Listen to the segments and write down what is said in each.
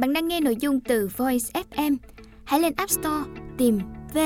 Bạn đang nghe nội dung từ Voice FM. Hãy lên App Store, tìm V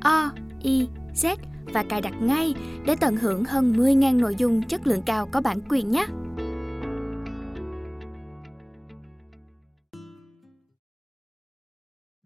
O I Z và cài đặt ngay để tận hưởng hơn 10.000 nội dung chất lượng cao có bản quyền nhé.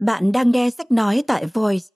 Bạn đang nghe sách nói tại Voice.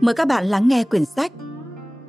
Mời các bạn lắng nghe quyển sách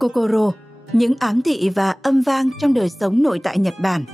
Kokoro, những ám thị và âm vang trong đời sống nội tại Nhật Bản.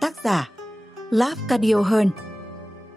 Tác giả Lav Cadio Hearn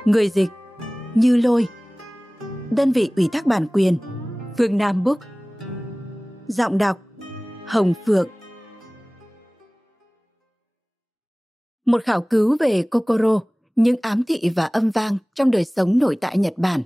Người dịch Như Lôi Đơn vị ủy thác bản quyền Phương Nam Book Giọng đọc Hồng Phượng Một khảo cứu về Kokoro, những ám thị và âm vang trong đời sống nội tại Nhật Bản.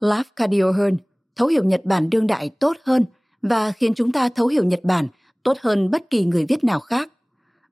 Lav Cadio Hearn thấu hiểu Nhật Bản đương đại tốt hơn và khiến chúng ta thấu hiểu Nhật Bản tốt hơn bất kỳ người viết nào khác.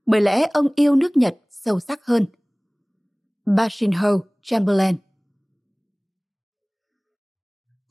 Bởi lẽ ông yêu nước Nhật sâu sắc hơn. Bashinho Chamberlain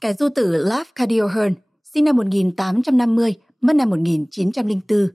Kẻ du tử Laf Cadio Hearn, sinh năm 1850, mất năm 1904,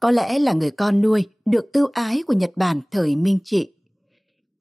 có lẽ là người con nuôi được ưu ái của Nhật Bản thời Minh Trị.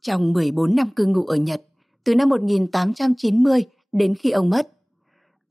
Trong 14 năm cư ngụ ở Nhật, từ năm 1890 đến khi ông mất,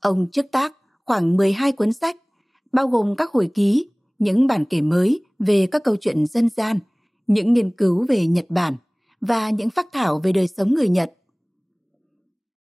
ông trước tác khoảng 12 cuốn sách, bao gồm các hồi ký, những bản kể mới về các câu chuyện dân gian, những nghiên cứu về Nhật Bản và những phát thảo về đời sống người Nhật.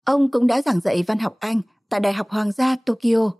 Ông cũng đã giảng dạy văn học Anh tại Đại học Hoàng gia Tokyo,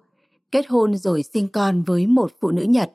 kết hôn rồi sinh con với một phụ nữ Nhật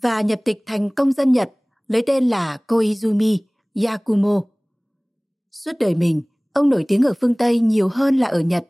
và nhập tịch thành công dân Nhật lấy tên là Koizumi Yakumo. Suốt đời mình, ông nổi tiếng ở phương Tây nhiều hơn là ở Nhật.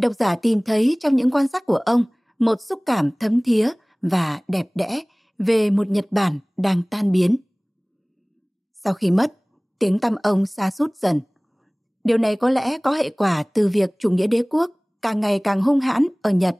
Độc giả tìm thấy trong những quan sát của ông một xúc cảm thấm thía và đẹp đẽ về một Nhật Bản đang tan biến. Sau khi mất, tiếng tăm ông xa sút dần. Điều này có lẽ có hệ quả từ việc chủ nghĩa đế quốc càng ngày càng hung hãn ở Nhật.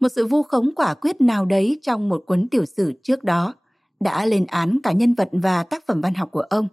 Một sự vu khống quả quyết nào đấy trong một cuốn tiểu sử trước đó đã lên án cả nhân vật và tác phẩm văn học của ông.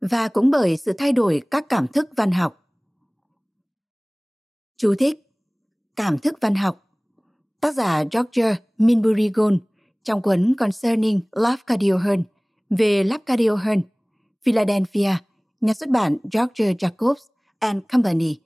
Và cũng bởi sự thay đổi các cảm thức văn học. Chú thích Cảm thức văn học Tác giả George Minbury Gold trong cuốn Concerning Lafcadio Hearn về Lafcadio Hearn, Philadelphia, nhà xuất bản George Jacobs and Company,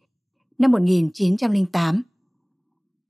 năm 1908.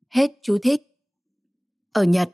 Hết chú thích. Ở Nhật,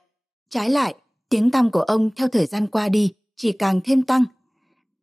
trái lại, tiếng tăm của ông theo thời gian qua đi chỉ càng thêm tăng.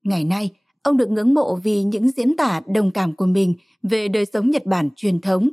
Ngày nay, ông được ngưỡng mộ vì những diễn tả đồng cảm của mình về đời sống Nhật Bản truyền thống,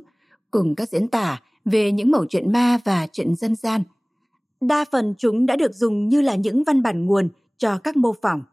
cùng các diễn tả về những mẩu chuyện ma và chuyện dân gian. Đa phần chúng đã được dùng như là những văn bản nguồn cho các mô phỏng.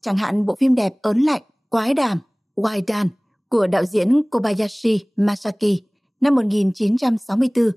Chẳng hạn bộ phim đẹp ớn lạnh, quái đàm, Waidan của đạo diễn Kobayashi Masaki năm 1964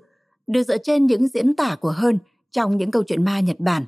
được dựa trên những diễn tả của Hơn trong những câu chuyện ma Nhật Bản.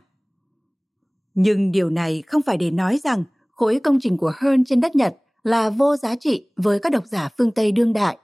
Nhưng điều này không phải để nói rằng khối công trình của Hearn trên đất Nhật là vô giá trị với các độc giả phương Tây đương đại.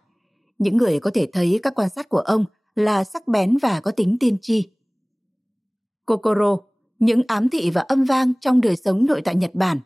Những người có thể thấy các quan sát của ông là sắc bén và có tính tiên tri. Kokoro, những ám thị và âm vang trong đời sống nội tại Nhật Bản,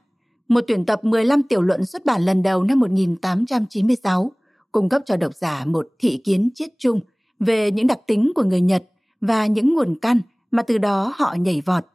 một tuyển tập 15 tiểu luận xuất bản lần đầu năm 1896, cung cấp cho độc giả một thị kiến chiết chung về những đặc tính của người Nhật và những nguồn căn mà từ đó họ nhảy vọt.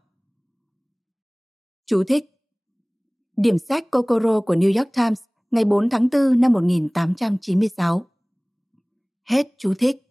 Chú thích Điểm sách Kokoro của New York Times ngày 4 tháng 4 năm 1896. Hết chú thích.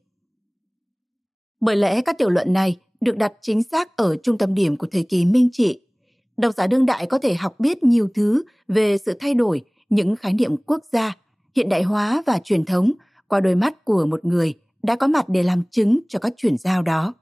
Bởi lẽ các tiểu luận này được đặt chính xác ở trung tâm điểm của thời kỳ Minh Trị. Độc giả đương đại có thể học biết nhiều thứ về sự thay đổi những khái niệm quốc gia, hiện đại hóa và truyền thống qua đôi mắt của một người đã có mặt để làm chứng cho các chuyển giao đó.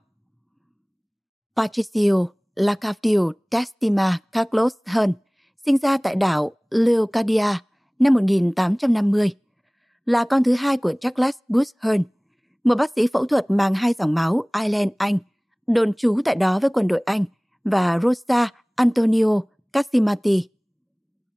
Patricio Lacavdio Testima Carlos Hearn sinh ra tại đảo Leocadia năm 1850, là con thứ hai của Charles Bush Hearn, một bác sĩ phẫu thuật mang hai dòng máu Ireland Anh, đồn trú tại đó với quân đội Anh, và Rosa Antonio Casimati.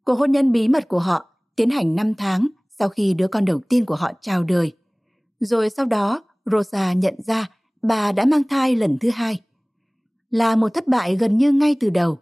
Cuộc hôn nhân bí mật của họ tiến hành 5 tháng sau khi đứa con đầu tiên của họ chào đời. Rồi sau đó, Rosa nhận ra bà đã mang thai lần thứ hai. Là một thất bại gần như ngay từ đầu.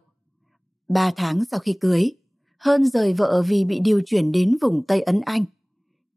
Ba tháng sau khi cưới, hơn rời vợ vì bị điều chuyển đến vùng Tây Ấn Anh.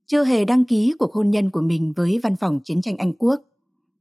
Chưa hề đăng ký cuộc hôn nhân của mình với văn phòng chiến tranh Anh Quốc.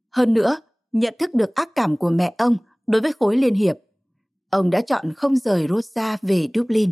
Hơn nữa, nhận thức được ác cảm của mẹ ông đối với khối liên hiệp, ông đã chọn không rời Rosa về Dublin.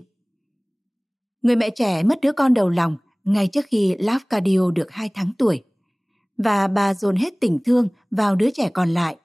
Người mẹ trẻ mất đứa con đầu lòng ngay trước khi Lafcadio được 2 tháng tuổi và bà dồn hết tình thương vào đứa trẻ còn lại.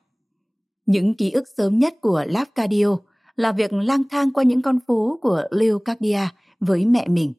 Những ký ức sớm nhất của Lafcadio là việc lang thang qua những con phố của Leocardia với mẹ mình.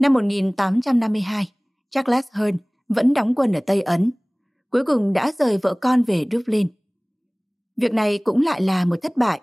Năm 1852, Charles Hearn vẫn đóng quân ở Tây Ấn. Cuối cùng đã rời vợ con về Dublin. Việc này cũng lại là một thất bại.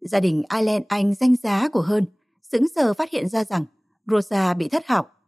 Gia đình Ireland Anh danh giá của Hearn sững sờ phát hiện ra rằng Rosa bị thất học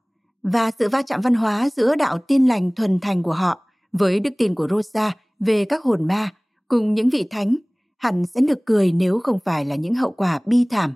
và sự va chạm văn hóa giữa đạo tin lành thuần thành của họ với đức tin của Rosa về các hồn ma cùng những vị thánh hẳn sẽ được cười nếu không phải là những hậu quả bi thảm.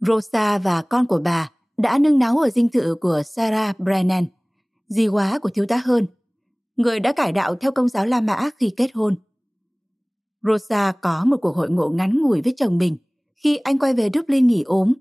Rosa và con của bà đã nương náu ở dinh thự của Sarah Brennan, di quá của thiếu tá hơn, người đã cải đạo theo công giáo La Mã khi kết hôn. Rosa có một cuộc hội ngộ ngắn ngủi với chồng mình khi anh quay về Dublin nghỉ ốm.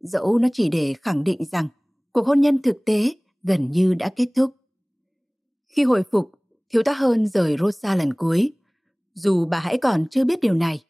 Dẫu nó chỉ để khẳng định rằng cuộc hôn nhân thực tế gần như đã kết thúc. Khi hồi phục, thiếu tá hơn rời Rosa lần cuối, dù bà hãy còn chưa biết điều này.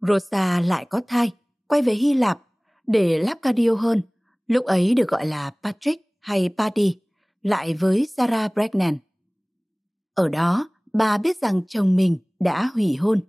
Rosa lại có thai, quay về Hy Lạp để Lapcadio hơn, lúc ấy được gọi là Patrick hay Paddy, lại với Sarah Bregnan. Ở đó, bà biết rằng chồng mình đã hủy hôn.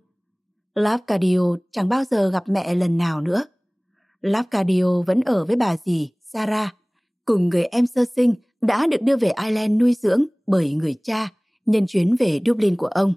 Lapcadio chẳng bao giờ gặp mẹ lần nào nữa. Lapcadio vẫn ở với bà dì Sarah, cùng người em sơ sinh đã được đưa về Ireland nuôi dưỡng bởi người cha nhân chuyến về Dublin của ông.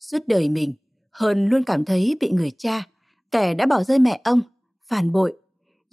Suốt đời mình, Hơn luôn cảm thấy bị người cha, kẻ đã bỏ rơi mẹ ông, phản bội,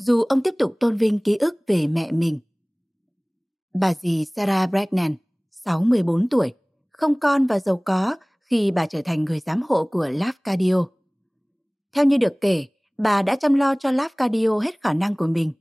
dù ông tiếp tục tôn vinh ký ức về mẹ mình. Bà dì Sarah Bregnan, 64 tuổi, không con và giàu có khi bà trở thành người giám hộ của Lafcadio. Theo như được kể, bà đã chăm lo cho Lafcadio hết khả năng của mình.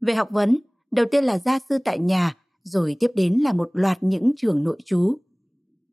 Về học vấn, đầu tiên là gia sư tại nhà, rồi tiếp đến là một loạt những trường nội trú.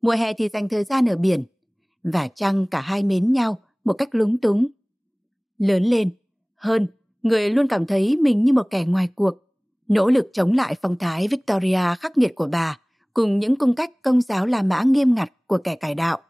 Mùa hè thì dành thời gian ở biển, và chăng cả hai mến nhau một cách lúng túng. Lớn lên, hơn, người luôn cảm thấy mình như một kẻ ngoài cuộc, nỗ lực chống lại phong thái Victoria khắc nghiệt của bà, cùng những cung cách công giáo La Mã nghiêm ngặt của kẻ cải đạo.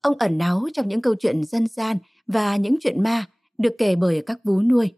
Ông ẩn náu trong những câu chuyện dân gian và những chuyện ma được kể bởi các vú nuôi,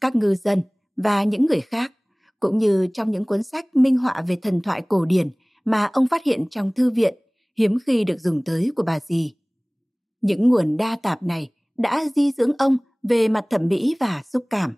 các ngư dân và những người khác, cũng như trong những cuốn sách minh họa về thần thoại cổ điển mà ông phát hiện trong thư viện hiếm khi được dùng tới của bà dì. Những nguồn đa tạp này đã di dưỡng ông về mặt thẩm mỹ và xúc cảm.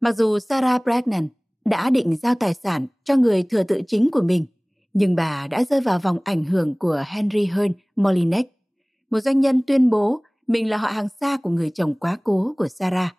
Mặc dù Sarah Bregnan đã định giao tài sản cho người thừa tự chính của mình, nhưng bà đã rơi vào vòng ảnh hưởng của Henry Hearn Molinex, một doanh nhân tuyên bố mình là họ hàng xa của người chồng quá cố của Sarah.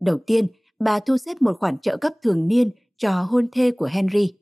Đầu tiên, bà thu xếp một khoản trợ cấp thường niên cho hôn thê của Henry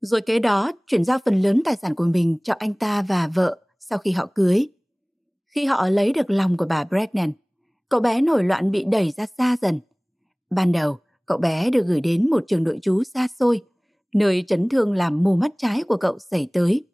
rồi kế đó chuyển giao phần lớn tài sản của mình cho anh ta và vợ sau khi họ cưới. Khi họ lấy được lòng của bà Bregnan, cậu bé nổi loạn bị đẩy ra xa dần. Ban đầu, cậu bé được gửi đến một trường nội trú xa xôi, nơi chấn thương làm mù mắt trái của cậu xảy tới.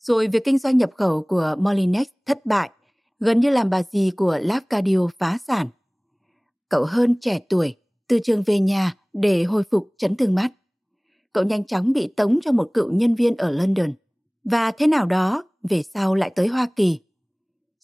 Rồi việc kinh doanh nhập khẩu của Molinex thất bại, gần như làm bà dì của Lafcadio phá sản. Cậu hơn trẻ tuổi, từ trường về nhà để hồi phục chấn thương mắt cậu nhanh chóng bị tống cho một cựu nhân viên ở London. Và thế nào đó, về sau lại tới Hoa Kỳ.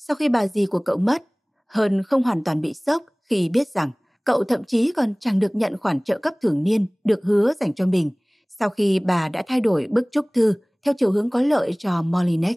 Sau khi bà dì của cậu mất, Hơn không hoàn toàn bị sốc khi biết rằng cậu thậm chí còn chẳng được nhận khoản trợ cấp thường niên được hứa dành cho mình sau khi bà đã thay đổi bức chúc thư theo chiều hướng có lợi cho Molinex.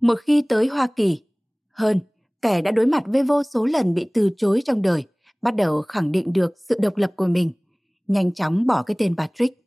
Một khi tới Hoa Kỳ, Hơn, kẻ đã đối mặt với vô số lần bị từ chối trong đời, bắt đầu khẳng định được sự độc lập của mình – nhanh chóng bỏ cái tên Patrick.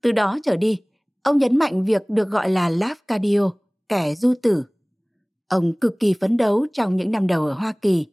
Từ đó trở đi, ông nhấn mạnh việc được gọi là Lafcadio, kẻ du tử. Ông cực kỳ phấn đấu trong những năm đầu ở Hoa Kỳ,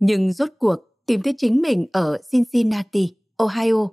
nhưng rốt cuộc tìm thấy chính mình ở Cincinnati, Ohio,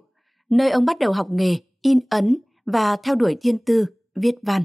nơi ông bắt đầu học nghề in ấn và theo đuổi thiên tư, viết văn.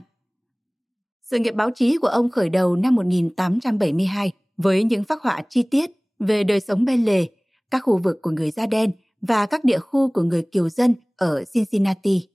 Sự nghiệp báo chí của ông khởi đầu năm 1872 với những phác họa chi tiết về đời sống bên lề, các khu vực của người da đen và các địa khu của người kiều dân ở Cincinnati.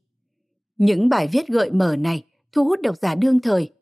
Những bài viết gợi mở này thu hút độc giả đương thời.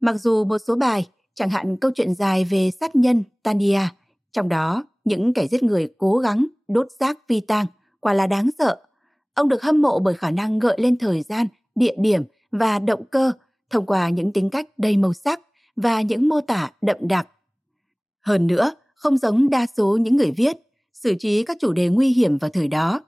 Mặc dù một số bài, chẳng hạn câu chuyện dài về sát nhân Tania, trong đó những kẻ giết người cố gắng đốt xác phi tang, quả là đáng sợ. Ông được hâm mộ bởi khả năng gợi lên thời gian, địa điểm và động cơ thông qua những tính cách đầy màu sắc và những mô tả đậm đặc. Hơn nữa, không giống đa số những người viết, xử trí các chủ đề nguy hiểm vào thời đó.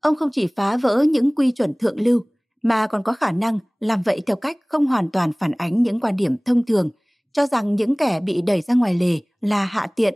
Ông không chỉ phá vỡ những quy chuẩn thượng lưu, mà còn có khả năng làm vậy theo cách không hoàn toàn phản ánh những quan điểm thông thường, cho rằng những kẻ bị đẩy ra ngoài lề là hạ tiện.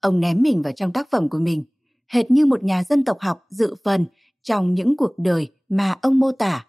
Ông ném mình vào trong tác phẩm của mình, hệt như một nhà dân tộc học dự phần trong những cuộc đời mà ông mô tả.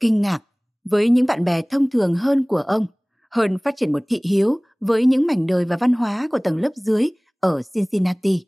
Kinh ngạc, với những bạn bè thông thường hơn của ông, hơn phát triển một thị hiếu với những mảnh đời và văn hóa của tầng lớp dưới ở Cincinnati.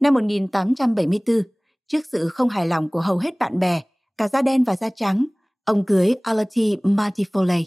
Năm 1874, trước sự không hài lòng của hầu hết bạn bè, cả da đen và da trắng, ông cưới Alati Martifoley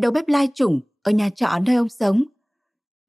đầu bếp lai chủng ở nhà trọ nơi ông sống.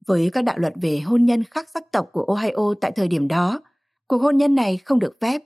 Với các đạo luật về hôn nhân khác sắc tộc của Ohio tại thời điểm đó, cuộc hôn nhân này không được phép.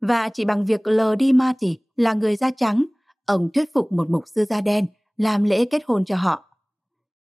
Và chỉ bằng việc lờ đi Marty là người da trắng, ông thuyết phục một mục sư da đen làm lễ kết hôn cho họ.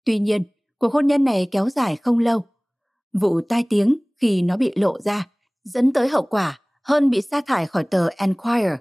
Tuy nhiên, cuộc hôn nhân này kéo dài không lâu. Vụ tai tiếng khi nó bị lộ ra dẫn tới hậu quả hơn bị sa thải khỏi tờ Enquirer,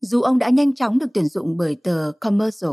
dù ông đã nhanh chóng được tuyển dụng bởi tờ Commercial,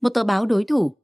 một tờ báo đối thủ.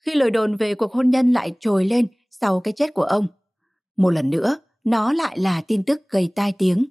Khi lời đồn về cuộc hôn nhân lại trồi lên sau cái chết của ông, một lần nữa nó lại là tin tức gây tai tiếng.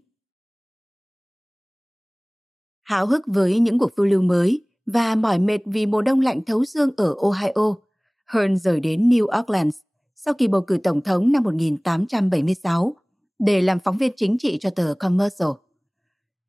Háo hức với những cuộc phiêu lưu mới và mỏi mệt vì mùa đông lạnh thấu xương ở Ohio, Hearn rời đến New Orleans sau kỳ bầu cử tổng thống năm 1876 để làm phóng viên chính trị cho tờ Commercial.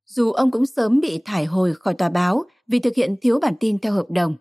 Dù ông cũng sớm bị thải hồi khỏi tòa báo vì thực hiện thiếu bản tin theo hợp đồng.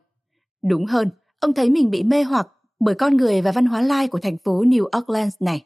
Đúng hơn, ông thấy mình bị mê hoặc bởi con người và văn hóa lai của thành phố New Orleans này.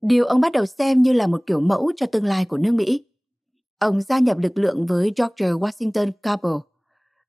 Điều ông bắt đầu xem như là một kiểu mẫu cho tương lai của nước Mỹ. Ông gia nhập lực lượng với George Washington Cabell,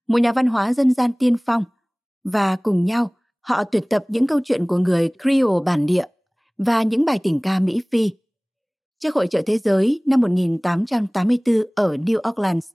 một nhà văn hóa dân gian tiên phong, và cùng nhau họ tuyển tập những câu chuyện của người Creole bản địa và những bài tình ca Mỹ Phi. Trước hội trợ thế giới năm 1884 ở New Orleans,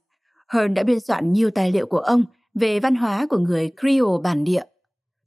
Hearn đã biên soạn nhiều tài liệu của ông về văn hóa của người Creole bản địa.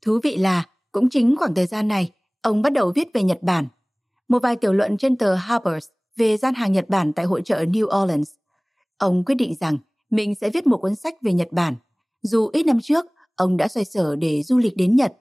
Thú vị là, cũng chính khoảng thời gian này, ông bắt đầu viết về Nhật Bản. Một vài tiểu luận trên tờ Harper's về gian hàng Nhật Bản tại hội trợ New Orleans. Ông quyết định rằng mình sẽ viết một cuốn sách về Nhật Bản. Dù ít năm trước, ông đã xoay sở để du lịch đến Nhật.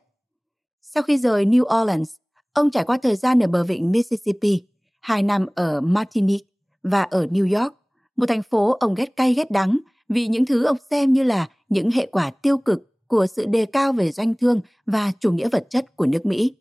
Sau khi rời New Orleans, ông trải qua thời gian ở bờ vịnh Mississippi, hai năm ở Martinique và ở New York, một thành phố ông ghét cay ghét đắng vì những thứ ông xem như là những hệ quả tiêu cực của sự đề cao về doanh thương và chủ nghĩa vật chất của nước Mỹ.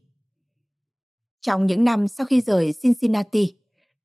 Trong những năm sau khi rời Cincinnati,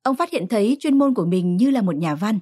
ông phát hiện thấy chuyên môn của mình như là một nhà văn.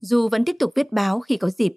Dù vẫn tiếp tục viết báo khi có dịp,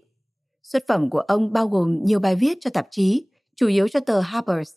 xuất phẩm của ông bao gồm nhiều bài viết cho tạp chí, chủ yếu cho tờ Harper's,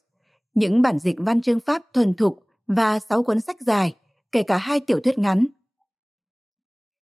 những bản dịch văn chương Pháp thuần thục và sáu cuốn sách dài, kể cả hai tiểu thuyết ngắn.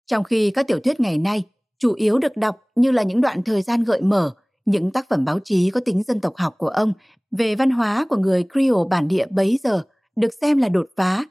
Trong khi các tiểu thuyết ngày nay chủ yếu được đọc như là những đoạn thời gian gợi mở, những tác phẩm báo chí có tính dân tộc học của ông về văn hóa của người Creole bản địa bấy giờ được xem là đột phá,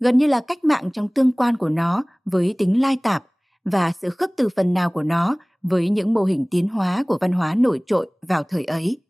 gần như là cách mạng trong tương quan của nó với tính lai tạp và sự khớp từ phần nào của nó với những mô hình tiến hóa của văn hóa nổi trội vào thời ấy.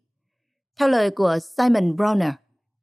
Theo lời của Simon Bronner,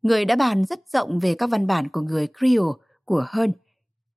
người đã bàn rất rộng về các văn bản của người Creole của Hearn,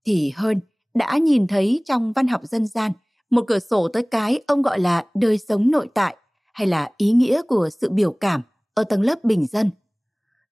thì Hearn đã nhìn thấy trong văn học dân gian một cửa sổ tới cái ông gọi là đời sống nội tại hay là ý nghĩa của sự biểu cảm ở tầng lớp bình dân.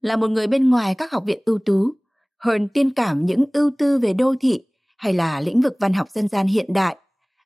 Là một người bên ngoài các học viện ưu tú, Hearn tiên cảm những ưu tư về đô thị hay là lĩnh vực văn học dân gian hiện đại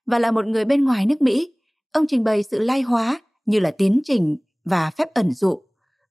và là một người bên ngoài nước Mỹ, ông trình bày sự lai hóa như là tiến trình và phép ẩn dụ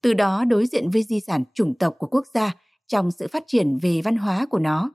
từ đó đối diện với di sản chủng tộc của quốc gia trong sự phát triển về văn hóa của nó.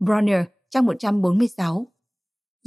Bronner trong 146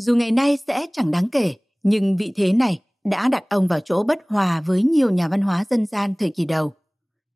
dù ngày nay sẽ chẳng đáng kể, nhưng vị thế này đã đặt ông vào chỗ bất hòa với nhiều nhà văn hóa dân gian thời kỳ đầu.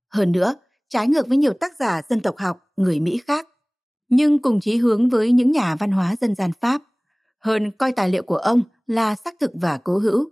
Hơn nữa, trái ngược với nhiều tác giả dân tộc học người Mỹ khác, nhưng cùng chí hướng với những nhà văn hóa dân gian Pháp. Hơn coi tài liệu của ông là xác thực và cố hữu,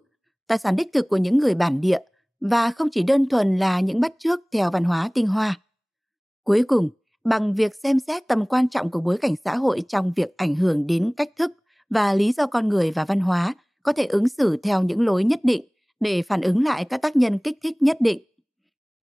tài sản đích thực của những người bản địa và không chỉ đơn thuần là những bắt chước theo văn hóa tinh hoa. Cuối cùng, bằng việc xem xét tầm quan trọng của bối cảnh xã hội trong việc ảnh hưởng đến cách thức và lý do con người và văn hóa có thể ứng xử theo những lối nhất định để phản ứng lại các tác nhân kích thích nhất định.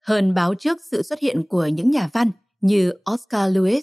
Hơn báo trước sự xuất hiện của những nhà văn như Oscar Lewis.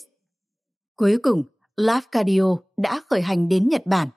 Cuối cùng, Lafcadio đã khởi hành đến Nhật Bản.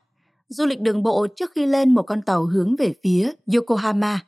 du lịch đường bộ trước khi lên một con tàu hướng về phía Yokohama.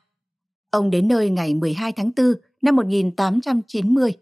Ông đến nơi ngày 12 tháng 4 năm 1890,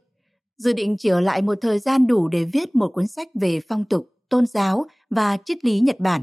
dự định chỉ ở lại một thời gian đủ để viết một cuốn sách về phong tục, tôn giáo và triết lý Nhật Bản.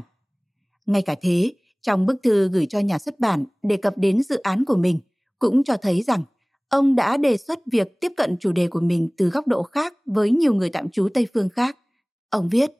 Ngay cả thế, trong bức thư gửi cho nhà xuất bản đề cập đến dự án của mình, cũng cho thấy rằng ông đã đề xuất việc tiếp cận chủ đề của mình từ góc độ khác với nhiều người tạm trú Tây phương khác. Ông viết,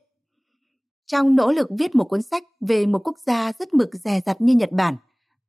trong nỗ lực viết một cuốn sách về một quốc gia rất mực dè dặt như Nhật Bản,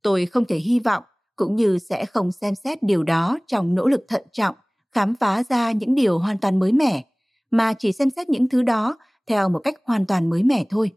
tôi không thể hy vọng cũng như sẽ không xem xét điều đó trong nỗ lực thận trọng, khám phá ra những điều hoàn toàn mới mẻ, mà chỉ xem xét những thứ đó theo một cách hoàn toàn mới mẻ thôi.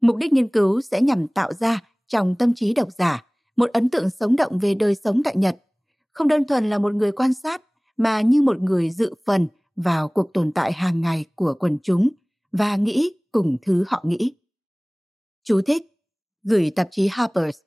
Mục đích nghiên cứu sẽ nhằm tạo ra trong tâm trí độc giả một ấn tượng sống động về đời sống tại Nhật, không đơn thuần là một người quan sát mà như một người dự phần vào cuộc tồn tại hàng ngày của quần chúng và nghĩ cùng thứ họ nghĩ. Chú thích Gửi tạp chí Harper's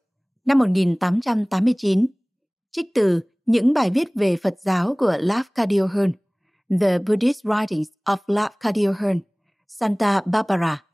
năm 1889 Trích từ những bài viết về Phật giáo của Lafcadio Hearn The Buddhist Writings of Lafcadio Hearn Santa Barbara.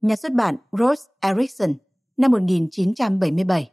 Nhà xuất bản Rose Erickson năm 1977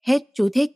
Hết chú thích.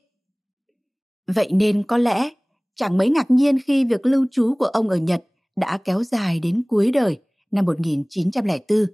Vậy nên có lẽ chẳng mấy ngạc nhiên khi việc lưu trú của ông ở Nhật đã kéo dài đến cuối đời năm 1904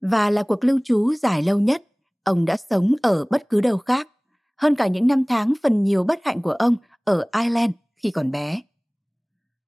và là cuộc lưu trú dài lâu nhất ông đã sống ở bất cứ đâu khác, hơn cả những năm tháng phần nhiều bất hạnh của ông ở Ireland khi còn bé.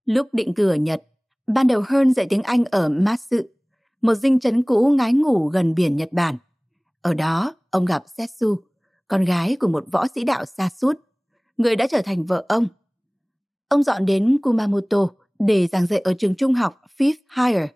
Lúc định cư ở Nhật, ban đầu Hearn dạy tiếng Anh ở Matsu, một dinh trấn cũ ngái ngủ gần biển Nhật Bản. Ở đó, ông gặp Setsu, con gái của một võ sĩ đạo xa suốt, người đã trở thành vợ ông. Ông dọn đến Kumamoto để giảng dạy ở trường trung học Fifth Higher.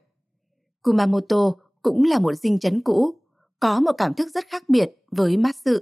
Kumamoto cũng là một dinh trấn cũ, có một cảm thức rất khác biệt với Matsu.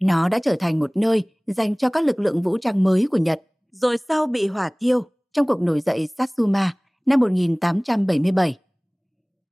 Nó đã trở thành một nơi dành cho các lực lượng vũ trang mới của Nhật, rồi sau bị hỏa thiêu trong cuộc nổi dậy Satsuma năm 1877.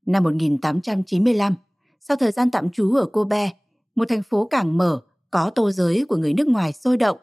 Năm 1895, sau thời gian tạm trú ở Kobe, một thành phố cảng mở có tô giới của người nước ngoài sôi động,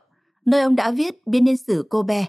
nơi ông đã viết biên niên sử Kobe.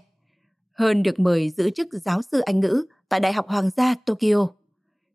Hơn được mời giữ chức giáo sư Anh ngữ tại Đại học Hoàng gia Tokyo.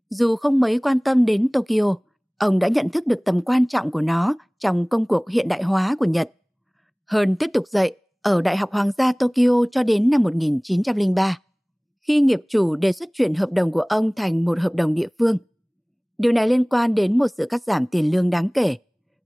Dù không mấy quan tâm đến Tokyo, ông đã nhận thức được tầm quan trọng của nó trong công cuộc hiện đại hóa của Nhật. Hơn tiếp tục dạy ở Đại học Hoàng gia Tokyo cho đến năm 1903, khi nghiệp chủ đề xuất chuyển hợp đồng của ông thành một hợp đồng địa phương. Điều này liên quan đến một sự cắt giảm tiền lương đáng kể.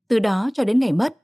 Từ đó cho đến ngày mất,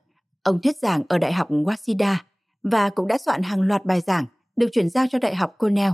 ông thuyết giảng ở Đại học Waseda và cũng đã soạn hàng loạt bài giảng được chuyển giao cho Đại học Cornell.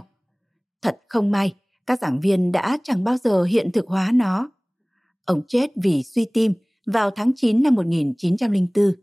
Thật không may, các giảng viên đã chẳng bao giờ hiện thực hóa nó. Ông chết vì suy tim vào tháng 9 năm 1904.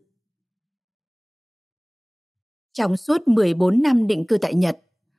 Trong suốt 14 năm định cư tại Nhật,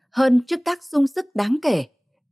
hơn chức tác sung sức đáng kể,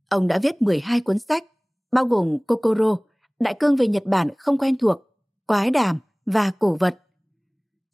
ông đã viết 12 cuốn sách, bao gồm Kokoro, Đại cương về Nhật Bản không quen thuộc, Quái đàm và Cổ vật.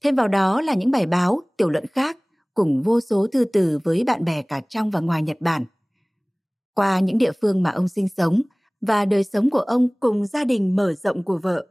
Thêm vào đó là những bài báo, tiểu luận khác cùng vô số thư từ với bạn bè cả trong và ngoài Nhật Bản – qua những địa phương mà ông sinh sống và đời sống của ông cùng gia đình mở rộng của vợ.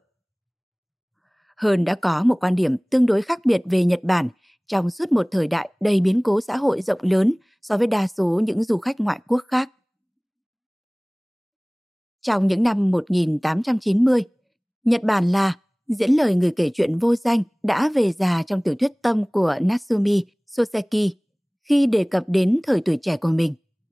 Hơn đã có một quan điểm tương đối khác biệt về Nhật Bản trong suốt một thời đại đầy biến cố xã hội rộng lớn so với đa số những du khách ngoại quốc khác. Trong những năm 1890, Nhật Bản là diễn lời người kể chuyện vô danh đã về già trong tiểu thuyết tâm của Natsumi Soseki khi đề cập đến thời tuổi trẻ của mình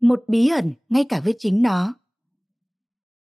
một bí ẩn ngay cả với chính nó.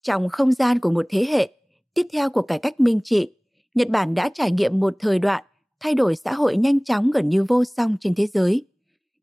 Trong không gian của một thế hệ, tiếp theo của cải cách minh trị, Nhật Bản đã trải nghiệm một thời đoạn thay đổi xã hội nhanh chóng gần như vô song trên thế giới.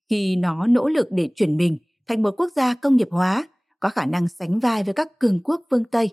Khi nó nỗ lực để chuyển mình thành một quốc gia công nghiệp hóa, có khả năng sánh vai với các cường quốc phương Tây.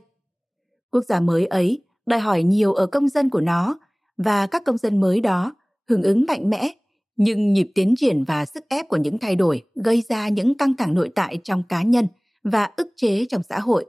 Quốc gia mới ấy đòi hỏi nhiều ở công dân của nó và các công dân mới đó hưởng ứng mạnh mẽ nhưng nhịp tiến triển và sức ép của những thay đổi gây ra những căng thẳng nội tại trong cá nhân và ức chế trong xã hội.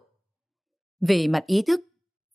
Về mặt ý thức,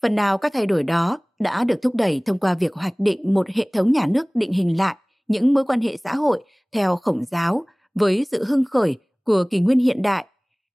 phần nào các thay đổi đó đã được thúc đẩy thông qua việc hoạch định một hệ thống nhà nước định hình lại những mối quan hệ xã hội theo khổng giáo với sự hưng khởi của kỷ nguyên hiện đại,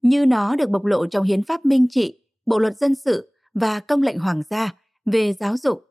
như nó được bộc lộ trong hiến pháp minh trị, bộ luật dân sự và công lệnh hoàng gia về giáo dục.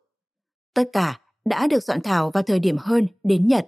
Tất cả đã được soạn thảo vào thời điểm hơn đến Nhật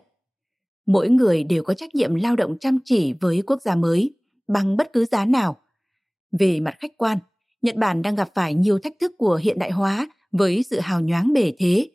mỗi người đều có trách nhiệm lao động chăm chỉ với quốc gia mới bằng bất cứ giá nào. Về mặt khách quan, Nhật Bản đang gặp phải nhiều thách thức của hiện đại hóa với sự hào nhoáng bể thế,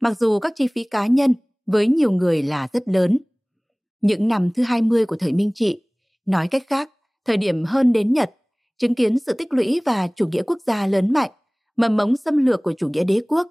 mặc dù các chi phí cá nhân với nhiều người là rất lớn. Những năm thứ 20 của thời Minh Trị, nói cách khác, thời điểm hơn đến Nhật, chứng kiến sự tích lũy và chủ nghĩa quốc gia lớn mạnh, mầm mống xâm lược của chủ nghĩa đế quốc,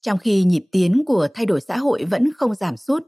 trong khi nhịp tiến của thay đổi xã hội vẫn không giảm sút.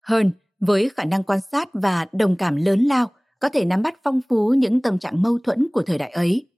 Hơn, với khả năng quan sát và đồng cảm lớn lao, có thể nắm bắt phong phú những tâm trạng mâu thuẫn của thời đại ấy.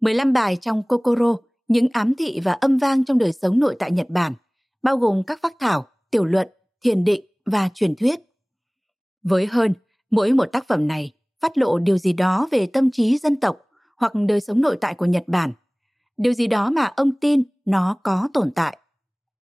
15 bài trong Kokoro, những ám thị và âm vang trong đời sống nội tại Nhật Bản, bao gồm các phác thảo, tiểu luận, thiền định và truyền thuyết. Với hơn, mỗi một tác phẩm này phát lộ điều gì đó về tâm trí dân tộc hoặc đời sống nội tại của Nhật Bản. Điều gì đó mà ông tin nó có tồn tại.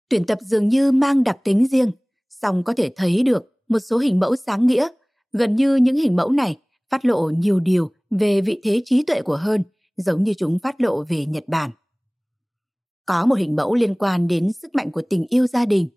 Tuyển tập dường như mang đặc tính riêng, song có thể thấy được một số hình mẫu sáng nghĩa. Gần như những hình mẫu này phát lộ nhiều điều về vị thế trí tuệ của hơn, giống như chúng phát lộ về Nhật Bản. Có một hình mẫu liên quan đến sức mạnh của tình yêu gia đình,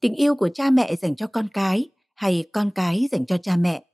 tình yêu của cha mẹ dành cho con cái hay con cái dành cho cha mẹ.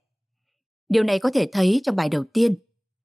Điều này có thể thấy trong bài đầu tiên,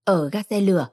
ở ga xe lửa,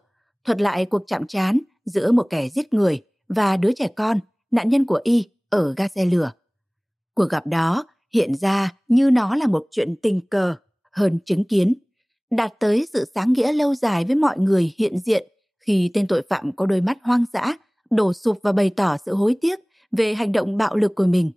thuật lại cuộc chạm trán giữa một kẻ giết người và đứa trẻ con, nạn nhân của Y ở ga xe lửa. Cuộc gặp đó hiện ra như nó là một chuyện tình cờ hơn chứng kiến, đạt tới sự sáng nghĩa lâu dài với mọi người hiện diện khi tên tội phạm có đôi mắt hoang dã đổ sụp và bày tỏ sự hối tiếc về hành động bạo lực của mình.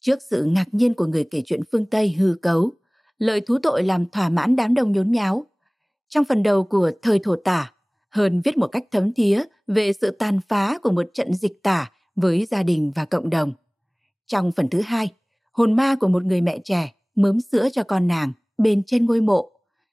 Trước sự ngạc nhiên của người kể chuyện phương Tây hư cấu, lời thú tội làm thỏa mãn đám đông nhốn nháo. Trong phần đầu của thời thổ tả, hơn viết một cách thấm thía về sự tàn phá của một trận dịch tả với gia đình và cộng đồng. Trong phần thứ hai, hồn ma của một người mẹ trẻ mớm sữa cho con nàng bên trên ngôi mộ,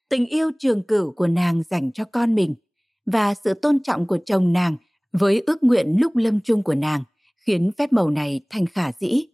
tình yêu trường cửu của nàng dành cho con mình và sự tôn trọng của chồng nàng với ước nguyện lúc lâm chung của nàng khiến phép màu này thành khả dĩ.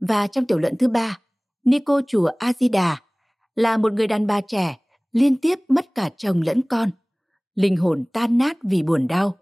Và trong tiểu luận thứ ba, Nico chùa Azida là một người đàn bà trẻ liên tiếp mất cả chồng lẫn con. Linh hồn tan nát vì buồn đau.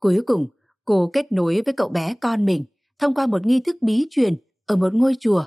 Cuối cùng, cô kết nối với cậu bé con mình thông qua một nghi thức bí truyền ở một ngôi chùa.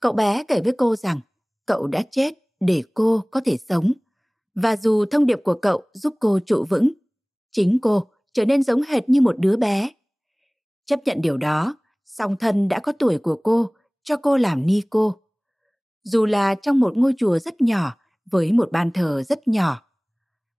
Cậu bé kể với cô rằng cậu đã chết để cô có thể sống. Và dù thông điệp của cậu giúp cô trụ vững, chính cô trở nên giống hệt như một đứa bé. Chấp nhận điều đó, song thân đã có tuổi của cô, cho cô làm ni cô. Dù là trong một ngôi chùa rất nhỏ, với một ban thờ rất nhỏ.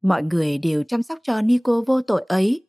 Mọi người đều chăm sóc cho ni cô vô tội ấy.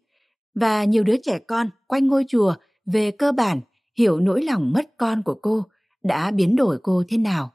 Và nhiều đứa trẻ con quanh ngôi chùa về cơ bản hiểu nỗi lòng mất con của cô đã biến đổi cô thế nào.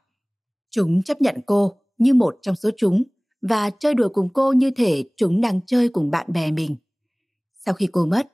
Chúng chấp nhận cô như một trong số chúng và chơi đùa cùng cô như thể chúng đang chơi cùng bạn bè mình. Sau khi cô mất,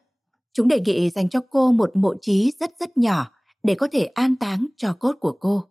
chúng đề nghị dành cho cô một mộ trí rất rất nhỏ để có thể an táng cho cốt của cô.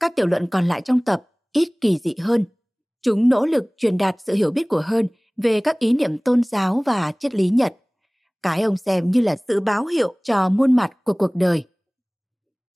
Các tiểu luận còn lại trong tập ít kỳ dị hơn. Chúng nỗ lực truyền đạt sự hiểu biết của hơn về các ý niệm tôn giáo và triết lý Nhật. Cái ông xem như là sự báo hiệu cho muôn mặt của cuộc đời.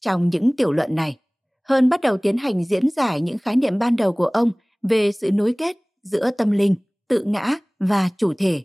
Trong những tiểu luận này, hơn bắt đầu tiến hành diễn giải những khái niệm ban đầu của ông về sự nối kết giữa tâm linh, tự ngã và chủ thể.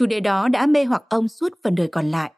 Chủ đề đó đã mê hoặc ông suốt phần đời còn lại.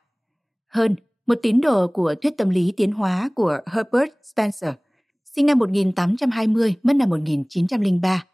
Hơn, một tín đồ của thuyết tâm lý tiến hóa của Herbert Spencer, sinh năm 1820, mất năm 1903,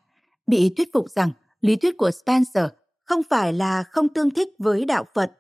bị thuyết phục rằng lý thuyết của Spencer không phải là không tương thích với đạo Phật.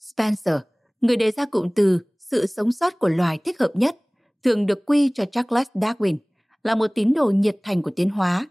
Spencer, người đề ra cụm từ sự sống sót của loài thích hợp nhất, thường được quy cho Charles Darwin, là một tín đồ nhiệt thành của tiến hóa.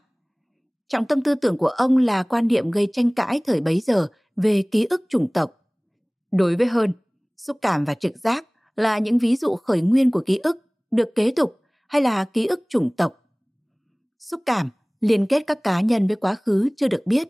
Trọng tâm tư tưởng của ông là quan niệm gây tranh cãi thời bấy giờ về ký ức chủng tộc. Đối với hơn, xúc cảm và trực giác là những ví dụ khởi nguyên của ký ức được kế tục hay là ký ức chủng tộc. Xúc cảm liên kết các cá nhân với quá khứ chưa được biết,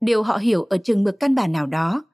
điều họ hiểu ở chừng mực căn bản nào đó.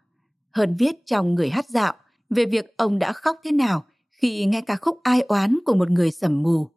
Hơn viết trong Người hát dạo về việc ông đã khóc thế nào khi nghe ca khúc ai oán của một người sầm mù.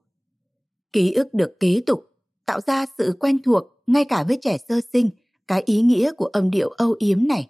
Ký ức được kế tục, tạo ra sự quen thuộc ngay cả với trẻ sơ sinh cái ý nghĩa của âm điệu âu yếm này.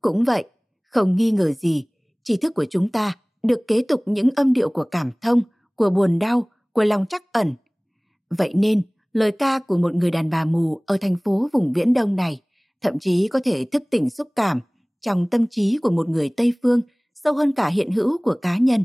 Cũng vậy, không nghi ngờ gì, tri thức của chúng ta được kế tục những âm điệu của cảm thông, của buồn đau, của lòng trắc ẩn. Vậy nên, lời ca của một người đàn bà mù ở thành phố vùng viễn đông này thậm chí có thể thức tỉnh xúc cảm trong tâm trí của một người Tây phương sâu hơn cả hiện hữu của cá nhân.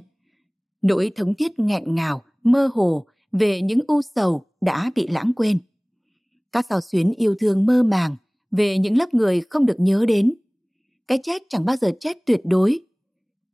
Nỗi thống thiết nghẹn ngào, mơ hồ về những u sầu đã bị lãng quên. Các sao xuyến yêu thương mơ màng về những lớp người không được nhớ đến. Cái chết chẳng bao giờ chết tuyệt đối.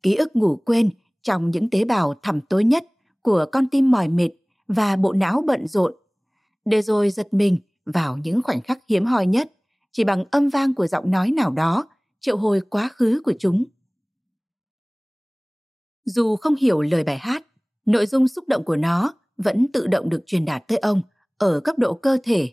Ký ức ngủ quên trong những tế bào thẳm tối nhất của con tim mỏi mệt và bộ não bận rộn. Để rồi giật mình vào những khoảnh khắc hiếm hoi nhất chỉ bằng âm vang của giọng nói nào đó triệu hồi quá khứ của chúng. Dù không hiểu lời bài hát, nội dung xúc động của nó vẫn tự động được truyền đạt tới ông ở cấp độ cơ thể.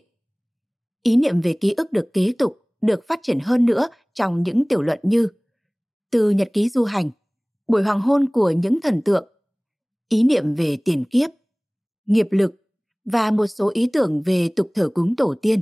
Ý niệm về ký ức được kế tục, được phát triển hơn nữa trong những tiểu luận như từ nhật ký du hành, buổi hoàng hôn của những thần tượng, ý niệm về tiền kiếp, nghiệp lực và một số ý tưởng về tục thờ cúng tổ tiên.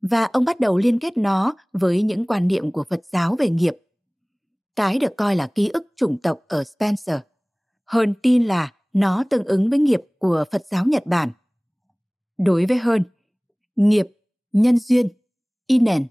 Và ông bắt đầu liên kết nó với những quan niệm của Phật giáo về nghiệp. Cái được coi là ký ức chủng tộc ở Spencer. Hơn tin là nó tương ứng với nghiệp của Phật giáo Nhật Bản. Đối với hơn, nghiệp, nhân duyên, inen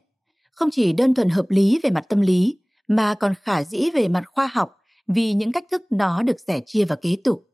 không chỉ đơn thuần hợp lý về mặt tâm lý mà còn khả dĩ về mặt khoa học vì những cách thức nó được sẻ chia và kế tục.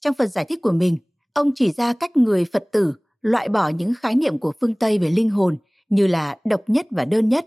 Trong phần giải thích của mình, ông chỉ ra cách người Phật tử loại bỏ những khái niệm của phương Tây về linh hồn như là độc nhất và đơn nhất,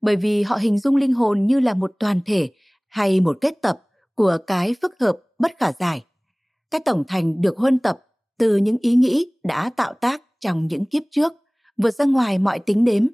bởi vì họ hình dung linh hồn như là một toàn thể hay một kết tập của cái phức hợp bất khả giải. Cái tổng thành được huân tập từ những ý nghĩ đã tạo tác trong những kiếp trước, vượt ra ngoài mọi tính đếm.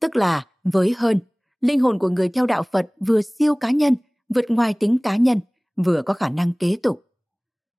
Tức là với hơn, linh hồn của người theo đạo Phật vừa siêu cá nhân, vượt ngoài tính cá nhân, vừa có khả năng kế tục.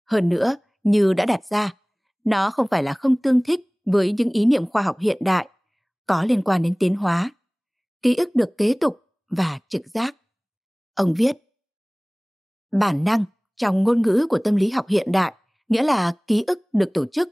Hơn nữa, như đã đặt ra, nó không phải là không tương thích với những ý niệm khoa học hiện đại, có liên quan đến tiến hóa. Ký ức được kế tục và trực giác. Ông viết, bản năng trong ngôn ngữ của tâm lý học hiện đại nghĩa là ký ức được tổ chức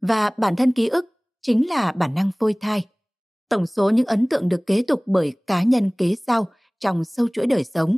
và bản thân ký ức chính là bản năng phôi thai. Tổng số những ấn tượng được kế tục bởi cá nhân kế sau trong sâu chuỗi đời sống.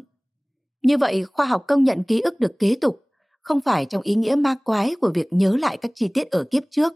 Như vậy, khoa học công nhận ký ức được kế tục không phải trong ý nghĩa ma quái của việc nhớ lại các chi tiết ở kiếp trước,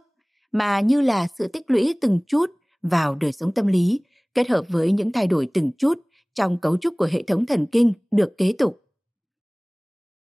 mà như là sự tích lũy từng chút vào đời sống tâm lý, kết hợp với những thay đổi từng chút trong cấu trúc của hệ thống thần kinh được kế tục.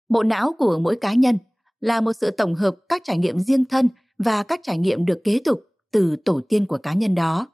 Bộ não của mỗi cá nhân là một sự tổng hợp các trải nghiệm riêng thân và các trải nghiệm được kế tục từ tổ tiên của cá nhân đó.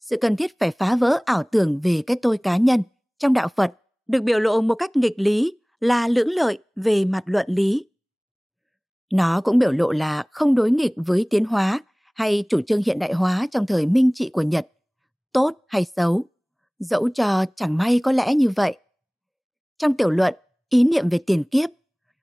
Sự cần thiết phải phá vỡ ảo tưởng về cái tôi cá nhân trong đạo Phật được biểu lộ một cách nghịch lý là lưỡng lợi về mặt luận lý. Nó cũng biểu lộ là không đối nghịch với tiến hóa hay chủ trương hiện đại hóa trong thời minh trị của Nhật, tốt hay xấu, dẫu cho chẳng may có lẽ như vậy. Trong tiểu luận Ý niệm về tiền kiếp,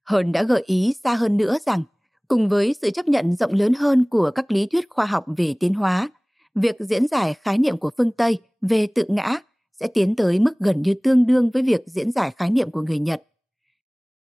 Hơn đã gợi ý xa hơn nữa rằng cùng với sự chấp nhận rộng lớn hơn của các lý thuyết khoa học về tiến hóa, việc diễn giải khái niệm của phương Tây về tự ngã sẽ tiến tới mức gần như tương đương với việc diễn giải khái niệm của người Nhật.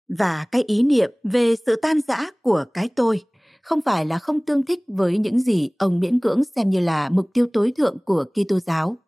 Và cái ý niệm về sự tan rã của cái tôi không phải là không tương thích với những gì ông miễn cưỡng xem như là mục tiêu tối thượng của Kitô giáo.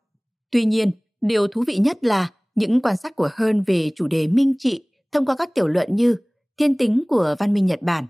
Tuy nhiên, điều thú vị nhất là những quan sát của Hearn về chủ đề minh trị thông qua các tiểu luận như thiên tính của văn minh Nhật Bản,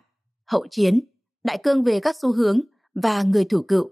hậu chiến, đại cương về các xu hướng và người thủ cựu.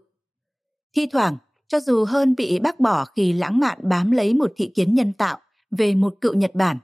Thi thoảng, cho dù hơn bị bác bỏ khi lãng mạn bám lấy một thị kiến nhân tạo về một cựu Nhật Bản.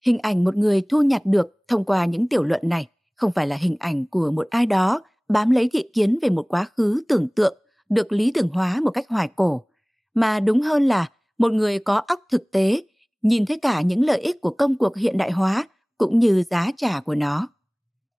Hình ảnh một người thu nhặt được thông qua những tiểu luận này không phải là hình ảnh của một ai đó bám lấy thị kiến về một quá khứ tưởng tượng được lý tưởng hóa một cách hoài cổ, mà đúng hơn là một người có óc thực tế nhìn thấy cả những lợi ích của công cuộc hiện đại hóa cũng như giá trả của nó.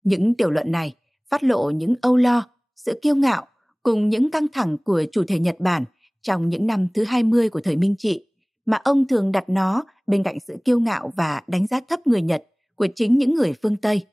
Những tiểu luận này phát lộ những âu lo, sự kiêu ngạo cùng những căng thẳng của chủ thể Nhật Bản trong những năm thứ 20 của thời Minh Trị, mà ông thường đặt nó bên cạnh sự kiêu ngạo và đánh giá thấp người Nhật của chính những người phương Tây.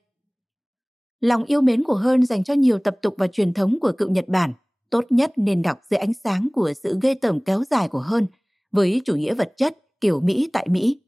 Lòng yêu mến của Hơn dành cho nhiều tập tục và truyền thống của cựu Nhật Bản tốt nhất nên đọc dưới ánh sáng của sự ghê tởm kéo dài của Hơn với chủ nghĩa vật chất kiểu Mỹ tại Mỹ.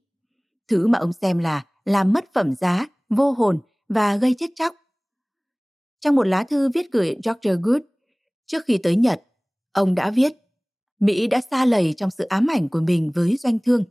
Thứ mà ông xem là làm mất phẩm giá, vô hồn và gây chết chóc. Trong một lá thư viết gửi George Good, trước khi tới Nhật, ông đã viết Mỹ đã xa lầy trong sự ám ảnh của mình với doanh thương.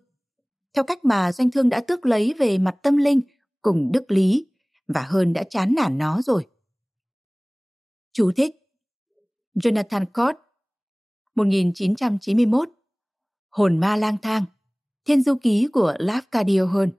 Theo cách mà doanh thương đã tước lấy về mặt tâm linh cùng đức lý và hơn đã chán nản nó rồi. Chú thích Jonathan Cott 1991 Hồn ma lang thang Thiên du ký của Lafcadio Hearn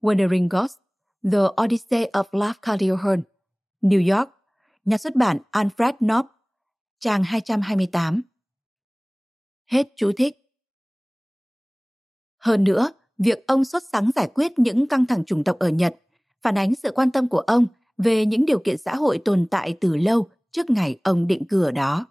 Wandering Ghost The Odyssey of Lafcadio Hearn New York Nhà xuất bản Alfred Knopf Trang 228 Hết chú thích. Hơn nữa, việc ông xuất sáng giải quyết những căng thẳng chủng tộc ở Nhật phản ánh sự quan tâm của ông về những điều kiện xã hội tồn tại từ lâu trước ngày ông định cư ở đó.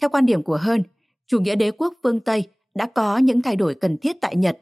Theo quan điểm của Hơn, chủ nghĩa đế quốc phương Tây đã có những thay đổi cần thiết tại Nhật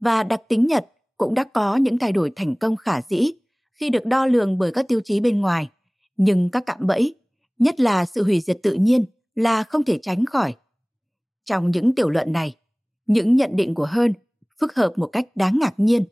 và đặc tính Nhật cũng đã có những thay đổi thành công khả dĩ khi được đo lường bởi các tiêu chí bên ngoài. Nhưng các cạm bẫy, nhất là sự hủy diệt tự nhiên là không thể tránh khỏi. Trong những tiểu luận này, những nhận định của Hơn phức hợp một cách đáng ngạc nhiên.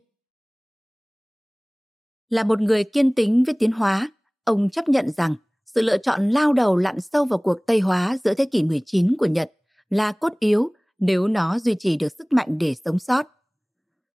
Là một người kiên tính với tiến hóa, ông chấp nhận rằng sự lựa chọn lao đầu lặn sâu vào cuộc Tây hóa giữa thế kỷ 19 của Nhật là cốt yếu nếu nó duy trì được sức mạnh để sống sót.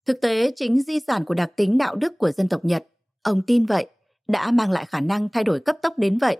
Thực tế, chính di sản của đặc tính đạo đức của dân tộc Nhật, ông tin vậy, đã mang lại khả năng thay đổi cấp tốc đến vậy.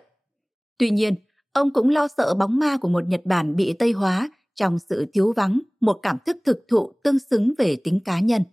Tuy nhiên, ông cũng lo sợ bóng ma của một Nhật Bản bị Tây hóa trong sự thiếu vắng một cảm thức thực thụ tương xứng về tính cá nhân.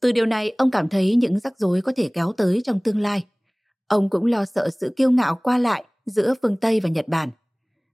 Từ điều này, ông cảm thấy những rắc rối có thể kéo tới trong tương lai. Ông cũng lo sợ sự kiêu ngạo qua lại giữa phương Tây và Nhật Bản.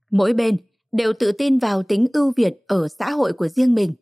Mỗi bên đều tự tin vào tính ưu việt ở xã hội của riêng mình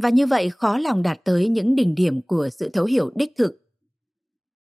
và như vậy khó lòng đạt tới những đỉnh điểm của sự thấu hiểu đích thực.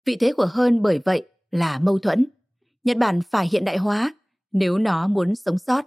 Vị thế của hơn bởi vậy là mâu thuẫn. Nhật Bản phải hiện đại hóa nếu nó muốn sống sót.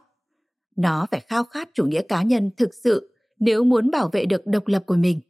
Nó phải khao khát chủ nghĩa cá nhân thực sự nếu muốn bảo vệ được độc lập của mình.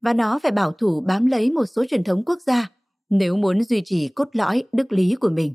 Và nó phải bảo thủ bám lấy một số truyền thống quốc gia nếu muốn duy trì cốt lõi đức lý của mình.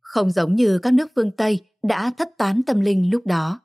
Không giống như các nước phương Tây đã thất tán tâm linh lúc đó.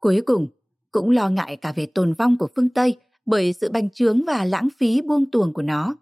Cuối cùng, cũng lo ngại cả về tồn vong của phương Tây bởi sự bành trướng và lãng phí buông tuồng của nó.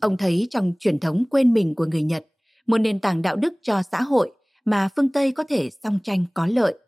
Ông thấy trong truyền thống quên mình của người Nhật, một nền tảng đạo đức cho xã hội mà phương Tây có thể song tranh có lợi.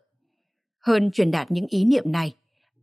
Hơn truyền đạt những ý niệm này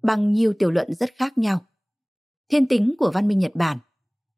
bằng nhiều tiểu luận rất khác nhau. Thiên tính của văn minh Nhật Bản,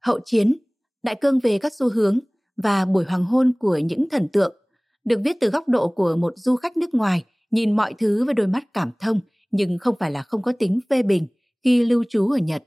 hậu chiến, đại cương về các xu hướng và buổi hoàng hôn của những thần tượng được viết từ góc độ của một du khách nước ngoài nhìn mọi thứ với đôi mắt cảm thông nhưng không phải là không có tính phê bình khi lưu trú ở Nhật.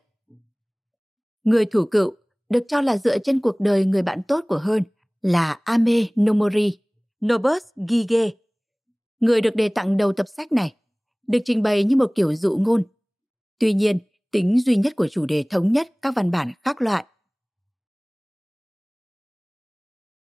Người thủ cựu được cho là dựa trên cuộc đời người bạn tốt của Hơn là Ame Nomori, Nobus Gige. Người được đề tặng đầu tập sách này được trình bày như một kiểu dụ ngôn. Tuy nhiên, tính duy nhất của chủ đề thống nhất các văn bản khác loại.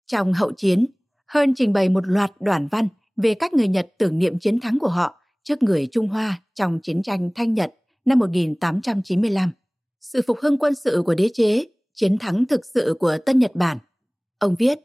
Trong hậu chiến, Hơn trình bày một loạt đoạn văn về cách người Nhật tưởng niệm chiến thắng của họ trước người Trung Hoa trong chiến tranh Thanh Nhật năm 1895. Sự phục hưng quân sự của đế chế, chiến thắng thực sự của Tân Nhật Bản. Ông viết,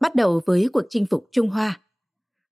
bắt đầu với cuộc chinh phục Trung Hoa.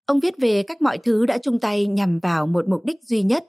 Ông viết về cách mọi thứ đã chung tay nhằm vào một mục đích duy nhất,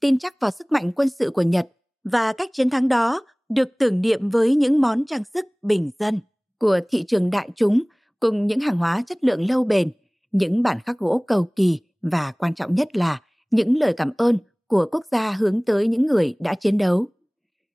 tin chắc vào sức mạnh quân sự của Nhật và cách chiến thắng đó được tưởng niệm với những món trang sức bình dân của thị trường đại chúng cùng những hàng hóa chất lượng lâu bền, những bản khắc gỗ cầu kỳ và quan trọng nhất là những lời cảm ơn của quốc gia hướng tới những người đã chiến đấu.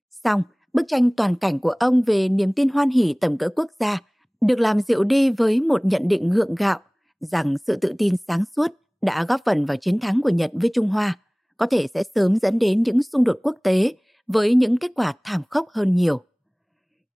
Xong, bức tranh toàn cảnh của ông về niềm tin hoan hỉ tầm cỡ quốc gia được làm dịu đi với một nhận định gượng gạo rằng sự tự tin sáng suốt đã góp phần vào chiến thắng của Nhật với Trung Hoa, có thể sẽ sớm dẫn đến những xung đột quốc tế với những kết quả thảm khốc hơn nhiều.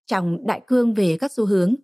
Trong đại cương về các xu hướng,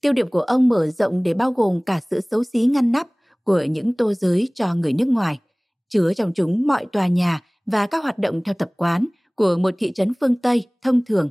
tiêu điểm của ông mở rộng để bao gồm cả sự xấu xí ngăn nắp của những tô giới cho người nước ngoài – chứa trong chúng mọi tòa nhà và các hoạt động theo tập quán của một thị trấn phương Tây thông thường.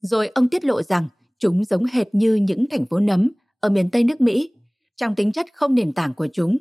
Rồi ông tiết lộ rằng chúng giống hệt như những thành phố nấm ở miền Tây nước Mỹ, trong tính chất không nền tảng của chúng.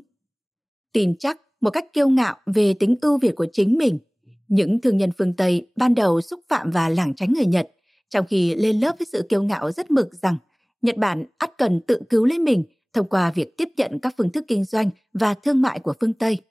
Tin chắc một cách kiêu ngạo về tính ưu việt của chính mình, những thương nhân phương Tây ban đầu xúc phạm và lảng tránh người Nhật, trong khi lên lớp với sự kiêu ngạo rất mực rằng Nhật Bản ắt cần tự cứu lấy mình thông qua việc tiếp nhận các phương thức kinh doanh và thương mại của phương Tây.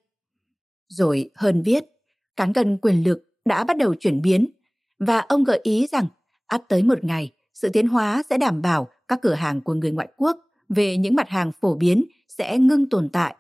Rồi hơn viết, cán cân quyền lực đã bắt đầu chuyển biến và ông gợi ý rằng ắt tới một ngày sự tiến hóa sẽ đảm bảo các cửa hàng của người ngoại quốc về những mặt hàng phổ biến sẽ ngưng tồn tại.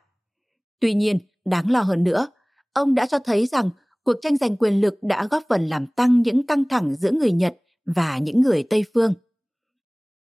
Tuy nhiên, đáng lo hơn nữa, ông đã cho thấy rằng cuộc tranh giành quyền lực đã góp phần làm tăng những căng thẳng giữa người Nhật và những người Tây phương.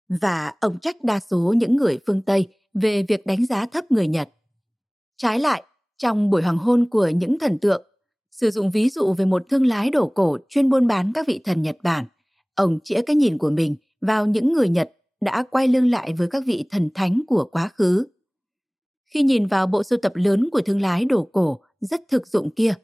Và ông trách đa số những người phương Tây về việc đánh giá thấp người Nhật. Trái lại, trong buổi hoàng hôn của những thần tượng, sử dụng ví dụ về một thương lái đổ cổ chuyên buôn bán các vị thần Nhật Bản, ông chĩa cái nhìn của mình vào những người Nhật đã quay lưng lại với các vị thần thánh của quá khứ. Khi nhìn vào bộ sưu tập lớn của thương lái đổ cổ rất thực dụng kia,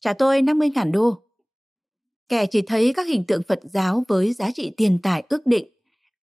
trả tôi 50.000 đô. Kẻ chỉ thấy các hình tượng Phật giáo với giá trị tiền tài ước định.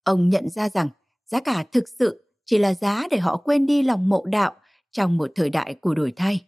Ông nhận ra rằng giá cả thực sự chỉ là giá để họ quên đi lòng mộ đạo trong một thời đại của đổi thay.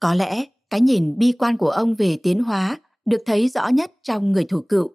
Có lẽ cái nhìn bi quan của ông về tiến hóa được thấy rõ nhất trong người thủ cựu.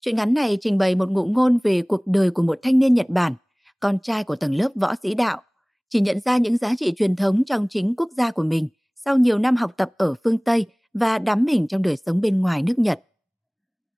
Chuyện ngắn này trình bày một ngụ ngôn về cuộc đời của một thanh niên Nhật Bản, con trai của tầng lớp võ sĩ đạo, chỉ nhận ra những giá trị truyền thống trong chính quốc gia của mình sau nhiều năm học tập ở phương Tây và đắm mình trong đời sống bên ngoài nước Nhật.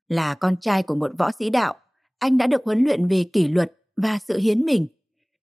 Là con trai của một võ sĩ đạo, anh đã được huấn luyện về kỷ luật và sự hiến mình.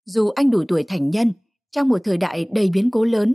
Dù anh đủ tuổi thành nhân, trong một thời đại đầy biến cố lớn.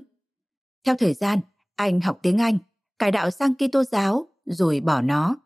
Theo thời gian, anh học tiếng Anh, cải đạo sang Kitô giáo rồi bỏ nó.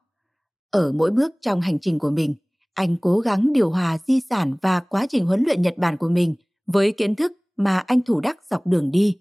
Ở mỗi bước trong hành trình của mình, anh cố gắng điều hòa di sản và quá trình huấn luyện Nhật Bản của mình với kiến thức mà anh thủ đắc dọc đường đi.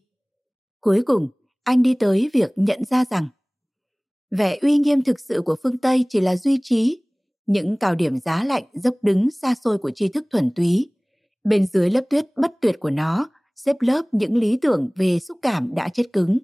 Cuối cùng, anh đi tới việc nhận ra rằng vẻ uy nghiêm thực sự của phương Tây chỉ là duy trì những cao điểm giá lạnh dốc đứng xa xôi của tri thức thuần túy. Bên dưới lớp tuyết bất tuyệt của nó xếp lớp những lý tưởng về xúc cảm đã chết cứng.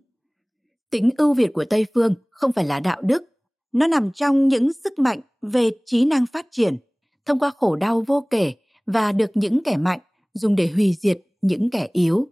Tính ưu việt của Tây phương không phải là đạo đức, nó nằm trong những sức mạnh về trí năng phát triển, thông qua khổ đau vô kể và được những kẻ mạnh dùng để hủy diệt những kẻ yếu.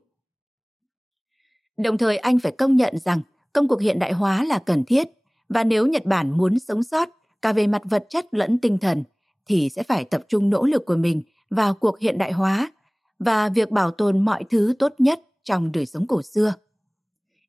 Đồng thời anh phải công nhận rằng công cuộc hiện đại hóa là cần thiết và nếu Nhật Bản muốn sống sót cả về mặt vật chất lẫn tinh thần thì sẽ phải tập trung nỗ lực của mình vào cuộc hiện đại hóa và việc bảo tồn mọi thứ tốt nhất trong đời sống cổ xưa.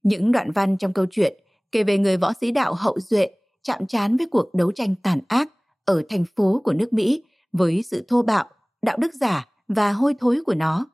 Những đoạn văn trong câu chuyện kể về người võ sĩ đạo hậu duệ chạm trán với cuộc đấu tranh tàn ác ở thành phố của nước Mỹ với sự thô bạo, đạo đức giả và hôi thối của nó,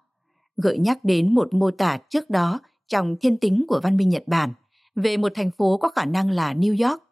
gợi nhắc đến một mô tả trước đó trong thiên tính của văn minh Nhật Bản về một thành phố có khả năng là New York.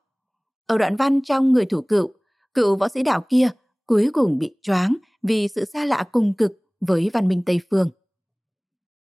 Ở đoạn văn trong Người thủ cựu, cựu võ sĩ đạo kia cuối cùng bị choáng vì sự xa lạ cùng cực với văn minh Tây Phương.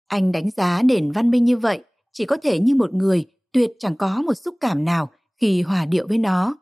Anh đánh giá nền văn minh như vậy chỉ có thể như một người tuyệt chẳng có một xúc cảm nào khi hòa điệu với nó.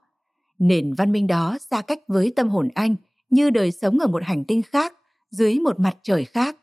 Nền văn minh đó xa cách với tâm hồn anh như đời sống ở một hành tinh khác, dưới một mặt trời khác.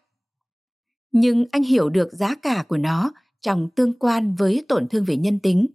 Nhưng anh hiểu được giá cả của nó trong tương quan với tổn thương về nhân tính,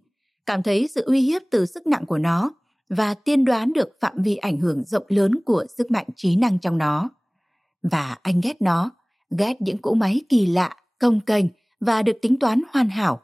cảm thấy sự uy hiếp từ sức nặng của nó và tiên đoán được phạm vi ảnh hưởng rộng lớn của sức mạnh trí năng trong nó. Và anh ghét nó, ghét những cỗ máy kỳ lạ, công kênh và được tính toán hoàn hảo.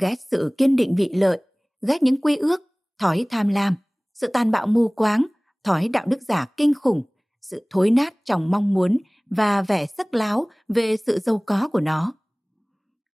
Ghét sự kiên định vị lợi, ghét những quy ước, thói tham lam, sự tàn bạo mù quáng, thói đạo đức giả kinh khủng, sự thối nát trong mong muốn và vẻ sắc láo về sự giàu có của nó.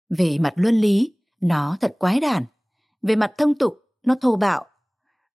Về mặt luân lý, nó thật quái đản. Về mặt thông tục, nó thô bạo.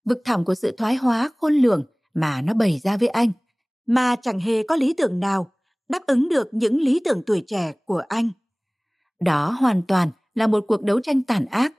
Vực thẳm của sự thoái hóa khôn lường mà nó bày ra với anh, mà chẳng hề có lý tưởng nào đáp ứng được những lý tưởng tuổi trẻ của anh. Đó hoàn toàn là một cuộc đấu tranh tàn ác,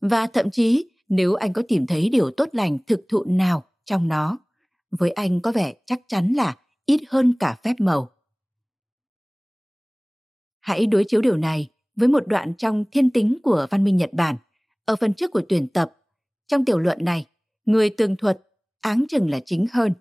và thậm chí nếu anh có tìm thấy điều tốt lành thực thụ nào trong nó, với anh có vẻ chắc chắn là ít hơn cả phép màu. Hãy đối chiếu điều này với một đoạn trong thiên tính của văn minh Nhật Bản, ở phần trước của tuyển tập. Trong tiểu luận này, người tường thuật, áng chừng là chính hơn,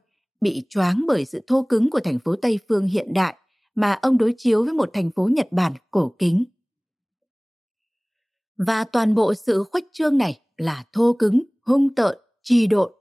bị choáng bởi sự thô cứng của thành phố Tây Phương hiện đại mà ông đối chiếu với một thành phố Nhật Bản cổ kính. Và toàn bộ sự khuếch trương này là thô cứng, hung tợn, trì độn.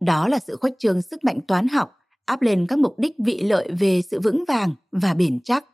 Đó là sự khuếch trương sức mạnh toán học áp lên các mục đích vị lợi về sự vững vàng và bền chắc.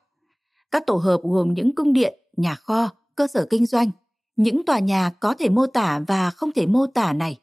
Các tổ hợp gồm những cung điện, nhà kho, cơ sở kinh doanh, những tòa nhà có thể mô tả và không thể mô tả này,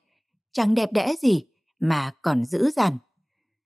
chẳng đẹp đẽ gì mà còn dữ dằn.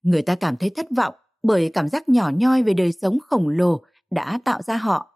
Người ta cảm thấy thất vọng bởi cảm giác nhỏ nhoi về đời sống khổng lồ đã tạo ra họ.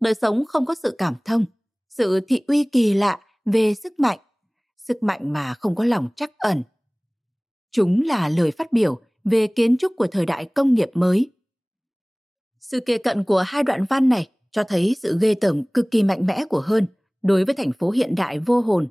Đời sống không có sự cảm thông, sự thị uy kỳ lạ về sức mạnh, sức mạnh mà không có lòng chắc ẩn. Chúng là lời phát biểu về kiến trúc của thời đại công nghiệp mới. Sự kề cận của hai đoạn văn này cho thấy sự ghê tởm cực kỳ mạnh mẽ của hơn đối với thành phố hiện đại vô hồn.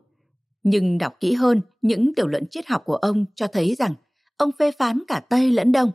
Nhưng đọc kỹ hơn, những tiểu luận triết học của ông cho thấy rằng ông phê phán cả Tây lẫn Đông.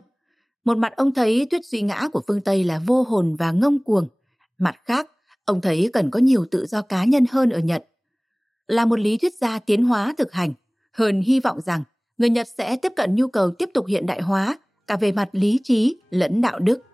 Một mặt ông thấy thuyết duy ngã của phương Tây là vô hồn và ngông cuồng. Mặt khác, ông thấy cần có nhiều tự do cá nhân hơn ở Nhật. Là một lý thuyết gia tiến hóa thực hành, hơn hy vọng rằng người Nhật sẽ tiếp cận nhu cầu tiếp tục hiện đại hóa cả về mặt lý trí lẫn đạo đức.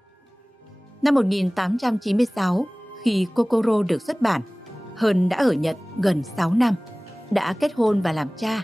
Năm 1896, khi Kokoro được xuất bản, Hơn đã ở Nhật gần 6 năm. đã kết hôn và làm cha.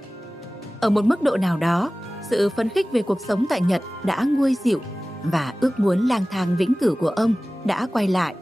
Ở một mức độ nào đó, sự phấn khích về cuộc sống tại Nhật đã nguôi dịu và ước muốn lang thang vĩnh cửu của ông đã quay lại.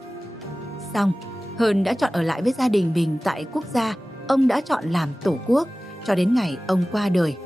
Xong, Hơn đã chọn ở lại với gia đình mình tại quốc gia ông đã chọn làm tổ quốc cho đến ngày ông qua đời.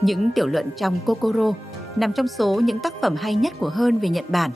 Những tiểu luận trong Kokoro nằm trong số những tác phẩm hay nhất của Hơn về Nhật Bản.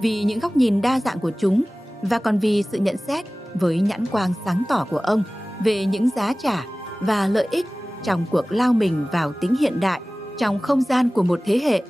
Vì những góc nhìn đa dạng của chúng và còn vì sự nhận xét với nhãn quang sáng tỏ của ông về những giá trả và lợi ích trong cuộc lao mình vào tính hiện đại trong không gian của một thế hệ.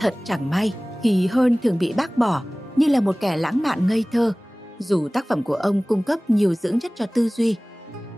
Thật chẳng may khi Hơn thường bị bác bỏ như là một kẻ lãng mạn ngây thơ, dù tác phẩm của ông cung cấp nhiều dưỡng chất cho tư duy,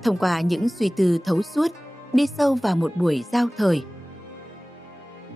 thông qua những suy tư thấu suốt, đi sâu vào một buổi giao thời.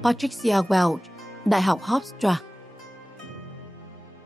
Patricia Welch, Đại học Hofstra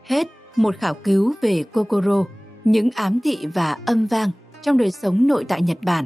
Hết một khảo cứu về Kokoro, những ám thị và âm vang trong đời sống nội tại Nhật Bản.